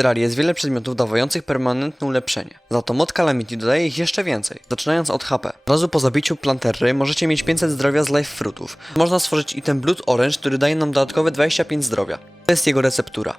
terrarii jest wiele przedmiotów dawających permanentne ulepszenie. Za to mod Calamity dodaje ich jeszcze więcej, zaczynając od HP. Od razu po zabiciu planterry możecie mieć 500 zdrowia z life fruitów. Można stworzyć item Blood Orange, który daje nam dodatkowe 25 zdrowia. To jest jego receptura.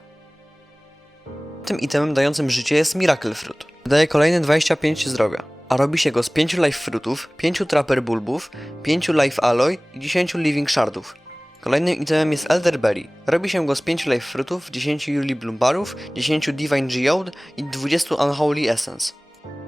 Tym itemem dającym życie jest Miracle Fruit. Daje kolejne 25 zdrowia, a robi się go z 5 life fruitów, 5 trapper bulbów, 5 life alloy i 10 living shardów. Kolejnym itemem jest Elderberry. Robi się go z 5 life fruitów, 10 Yuli Bloom barów, 10 Divine Geode i 20 Unholy Essence.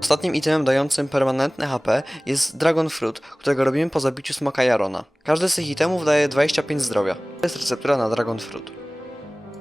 Ostatnim itemem dającym permanentne HP jest Dragon Fruit, którego robimy po zabiciu smoka Jarona. Każdy z tych itemów daje 25 zdrowia. To jest receptura na Dragon Fruit.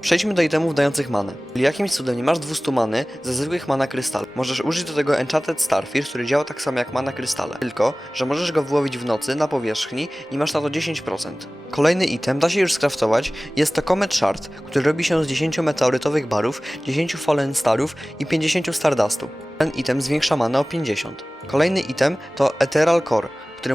Przejdźmy do itemów dających manę. Jeżeli jakimś cudem nie masz 200 many ze zwykłych mana krystal, możesz użyć do tego Enchanted Starfish, który działa tak samo jak mana krystale. Tylko, że możesz go wyłowić w nocy na powierzchni i masz na to 10%. Kolejny item da się już skraftować, jest to Comet Shard, który robi się z 10 meteorytowych barów, 10 Fallen Starów i 50 Stardustu. Ten item zwiększa manę o 50. Kolejny item to Ethereal Core, który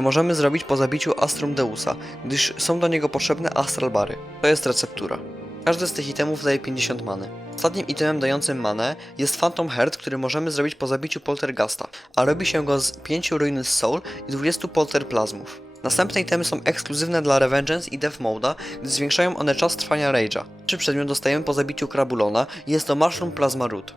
możemy zrobić po zabiciu Astrum Deusa, gdyż są do niego potrzebne Astral Bary. To jest receptura. Każdy z tych itemów daje 50 many. Ostatnim itemem dającym manę jest Phantom Heart, który możemy zrobić po zabiciu Poltergasta, a robi się go z 5 Ruiny Soul i 20 Polter Plazmów. Następne itemy są ekskluzywne dla Revengeance i Death Mode'a, gdy zwiększają one czas trwania Rage'a. Czy przedmiot dostajemy po zabiciu Krabulona i jest to Mushroom Plasma Root.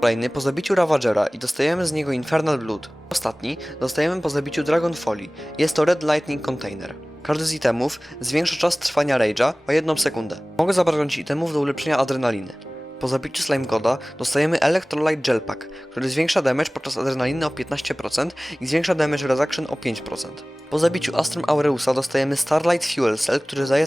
Kolejny po zabiciu Ravagera i dostajemy z niego Infernal Blood. Ostatni dostajemy po zabiciu Dragon Folly. Jest to Red Lightning Container. Każdy z itemów zwiększa czas trwania Rage'a o 1 sekundę. Mogę zabrać itemów do ulepszenia adrenaliny. Po zabiciu Slime Goda dostajemy Electrolyte Gel Pack, który zwiększa damage podczas adrenaliny o 15% i zwiększa damage reduction o 5%. Po zabiciu Astrum Aureusa dostajemy Starlight Fuel Cell, który daje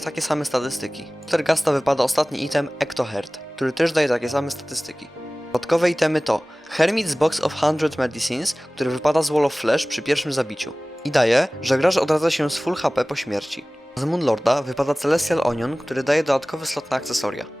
takie same statystyki. Tergasta wypada ostatni item Ectoheart, który też daje takie same statystyki. Dodatkowe itemy to Hermit's Box of 100 Medicines, który wypada z Wall of Flesh przy pierwszym zabiciu. I daje, że gracz odradza się z full HP po śmierci. Z Moonlorda wypada Celestial Onion, który daje dodatkowy slot na akcesoria.